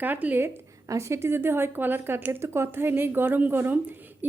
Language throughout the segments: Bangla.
কাটলেট, আর সেটি যদি হয় কলার কাটলেট, তো কথাই নেই, গরম গরম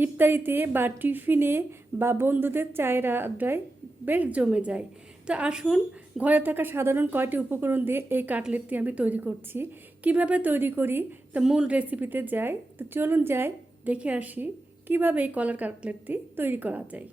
ইফতারিতে বা টিফিনে বা বন্ধুদের চায়ের আড্ডায় বেশ জমে যায়। তো আসুন, ঘরে থাকা সাধারণ কয়টি উপকরণ দিয়ে এই কাটলেটটি আমি তৈরি করছি। কীভাবে তৈরি করি? তা মূল রেসিপিতে যাই। তো চলুন যাই, দেখে আসি কীভাবে এই কলার কাটলেটটি তৈরি করা যায়।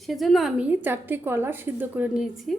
সেজন্য আমি চারটি কলা সিদ্ধ করে নিয়েছি।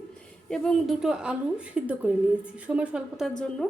এবং দুটো আলু সিদ্ধ করে নিয়েছি। সময় স্বল্পতার জন্য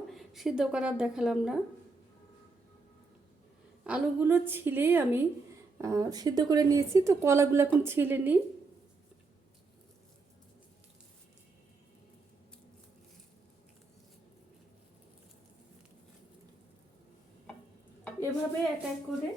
সিদ্ধ করার দেখালাম না। আলুগুলো ছিলেই আমি সিদ্ধ করে নিয়েছি। তো কলাগুলো এখন ছিলে নিই এভাবে এক এক করে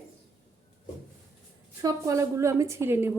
সব কলাগুলো আমি ছিঁড়ে নেব।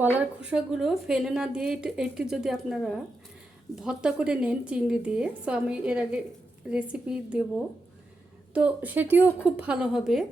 কলার খোসাগুলো ফেলে না দিয়ে এটি- যদি আপনারা ভর্তা করে নেন চিংড়ি দিয়ে সো আমি এর আগে রেসিপি দেব। তো সেটিও খুব ভালো হবে।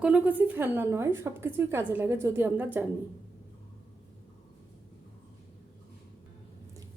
কোনো কিছুই ফেলনা নয় সব কিছুই কাজে লাগে যদি আমরা জানি।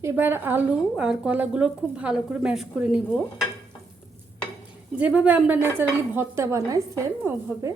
এবার আলু আর কলাগুলো খুব ভালো করে ম্যাশ করে নিব। যেভাবে আমরা ন্যাচারালি ভর্তা বানাই সেম ওভাবে।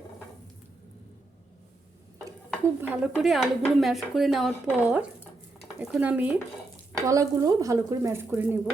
খুব ভালো করে আলুগুলো ম্যাশ করে নেওয়ার পর এখন আমি কলাগুলো ভালো করে ম্যাশ করে নেব।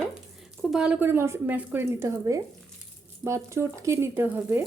খুব ভালো করে ম্যাশ করে নিতে হবে বা চটকে নিতে হবে।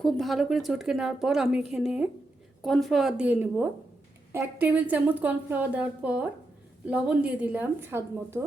খুব ভালো করে চটকে নেওয়ার পর আমি এখানে কর্নফ্লাওয়ার দিয়ে নেব। এক টেবিল চামচ কর্নফ্লাওয়ার দেওয়ার পর লবণ দিয়ে দিলাম স্বাদ মতো।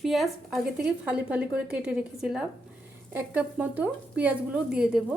পেঁয়াজ আগে থেকে ফালি ফালি করে কেটে রেখেছিলাম। এক কাপ মতো পেঁয়াজগুলো দিয়ে দেব।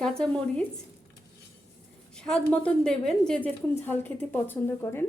কাঁচামরিচ স্বাদ মতন দেবেন, যে যেরকম ঝাল খেতে পছন্দ করেন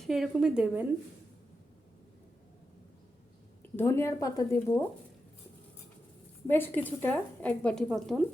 সেই রকমই দেবেন। ধনিয়ার পাতা দেব। বেশ কিছুটা, এক বাটি মতন।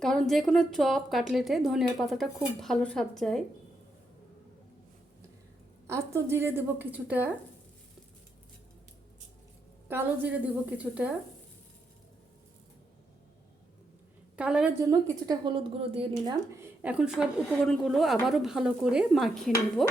কারণ যে কোনো চপ, কাটলেটে ধনিয়ার পাতাটা খুব ভালো স্বাদ যায়। আস্ত জিরে দেব কিছুটা। কালো জিরে দেব কিছুটা। কালারের জন্য কিছুটা হলুদ গুঁড়ো দিয়ে নিলাম। এখন সব উপকরণগুলো আবারও ভালো করে মাখিয়ে নেব।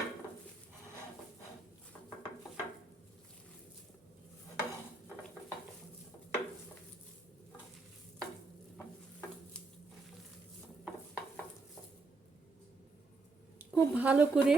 খুব ভালো করে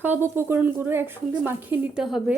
সব উপকরণগুলো একসঙ্গে মাখিয়ে নিতে হবে।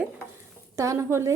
তা না হলে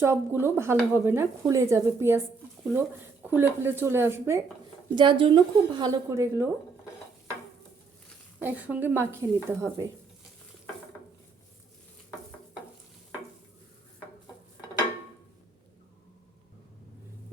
চপগুলো ভালো হবে না, খুলে যাবে, পেঁয়াজগুলো খুলে খুলে চলে আসবে। যার জন্য খুব ভালো করে এগুলো একসঙ্গে মাখিয়ে নিতে হবে।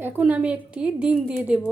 এখন আমি একটি ডিম দিয়ে দেব।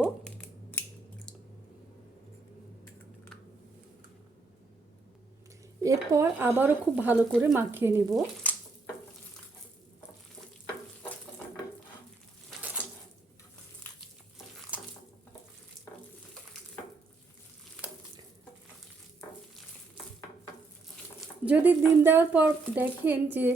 এরপর আবারও খুব ভালো করে মাখিয়ে নেব। যদি ডিম দেওয়ার পর দেখেন যে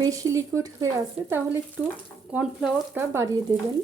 বেশি লিকুইড হয়ে আছে, তাহলে একটু কর্নফ্লাওয়ারটা বাড়িয়ে দেবেন।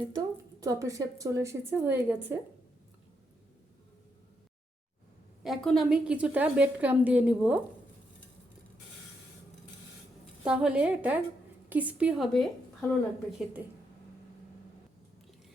এই তো চপের শেপ চলে এসেছে, হয়ে গেছে। এখন আমি কিছুটা বেড ক্রাম দিয়ে নিব। তাহলে এটা ক্রিস্পি হবে, ভালো লাগবে খেতে।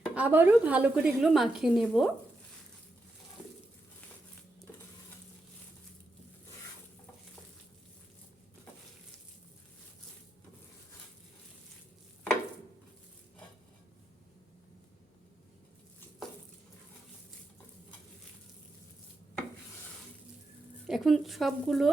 আবারও ভালো করে এগুলো মাখিয়ে নেব। এখন সবগুলো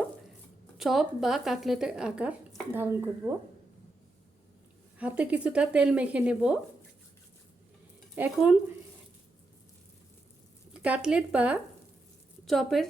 চপ বা কাটলেটের আকার ধারণ করব। হাতে কিছুটা তেল মেখে নেব। এখন কাটলেট বা চপের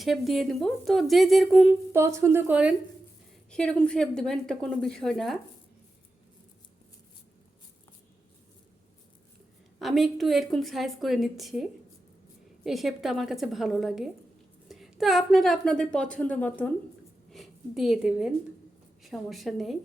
শেপ দিয়ে দেবো। তো যে যেরকম পছন্দ করেন, সেরকম শেপ দেবেন, এটা কোনো বিষয় না। আমি একটু এরকম সাইজ করে নিচ্ছি। এই শেপটা আমার কাছে ভালো লাগে। তো আপনারা আপনাদের পছন্দ মতন দিয়ে দেবেন, সমস্যা নেই।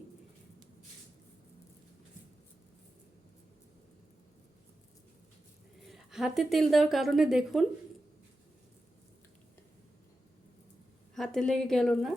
হাতে তেল দেওয়ার কারণে দেখুন, হাতে লেগে গেল না।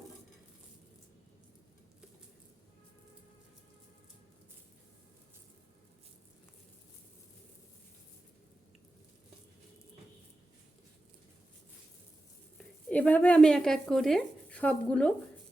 এভাবে আমি এক এক করে সবগুলো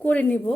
করে নেব।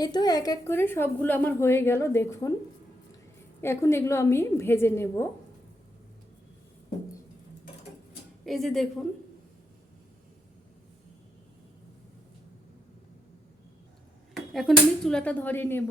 এই তো এক এক করে সবগুলো আমার হয়ে গেল, দেখুন। এখন এগুলো আমি ভেজে নেব। এই যে দেখুন। এখন আমি চুলাটা ধরে নেব।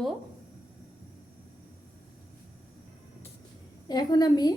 এখন আমি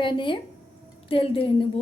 প্যানে তেল দিয়ে নেব।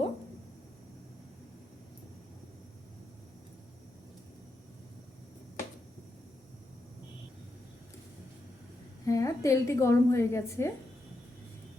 হ্যাঁ তেলটি গরম হয়ে গেছে।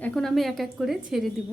এখন আমি এক এক করে ছেড়ে দিব।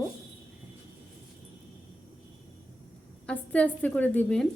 আস্তে আস্তে করে দিবেন।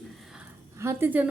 হাতে যেন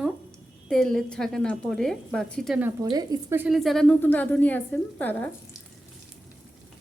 তেলের ছাঁকা না পড়ে বা ছিটা না পড়ে স্পেশালি যারা নতুন রাঁধুনি আছেন, তারা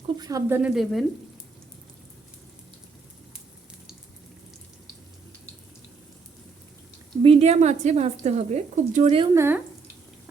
খুব সাবধানে দেবেন। মিডিয়াম আছে, ভাজতে হবে। খুব জোরেও না,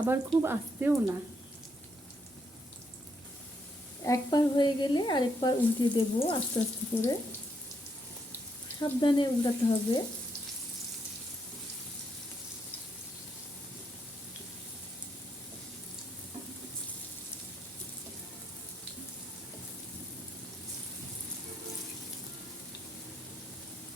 আবার খুব আস্তেও না। একবার হয়ে গেলে আরেকবার উল্টে দেবো আস্তে আস্তে করে। সাবধানে উল্টাতে হবে।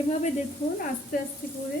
এভাবে দেখুন, আস্তে আস্তে করে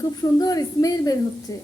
খুব সুন্দর স্মেল বের হচ্ছে।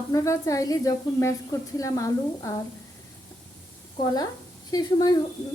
আপনারা চাইলে যখন ম্যাশ করছিলাম আলু আর কলা সেই সময়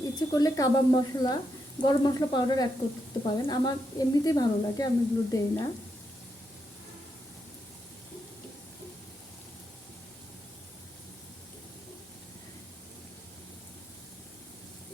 ইচ্ছে করলে কাবাব মশলা, গরম মশলা পাউডার অ্যাড করতে পারেন। আমার এমনিতেই ভালো লাগে, আমি এগুলো দেই না।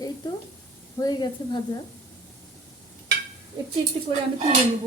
এই তো হয়ে গেছে ভাজা। একটু একটু করে আমি তুলে নেব।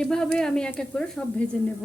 এভাবে আমি এক এক করে সব ভেজে নেব।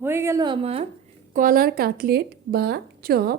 হয়ে গেল আমার কলার কাটলেট বা চপ।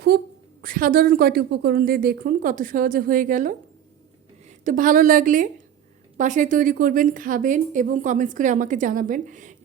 খুব সাধারণ কয়টি উপকরণ দিয়ে দেখুন কত সহজে হয়ে গেল। তো ভালো লাগলে বাসায় তৈরি করবেন, খাবেন এবং কমেন্টস করে আমাকে জানাবেন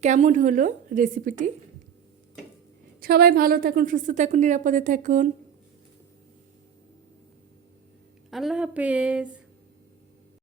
কেমন হলো রেসিপিটি সবাই ভালো থাকুন, সুস্থ থাকুন, নিরাপদে থাকুন। আল্লাহ হাফেজ।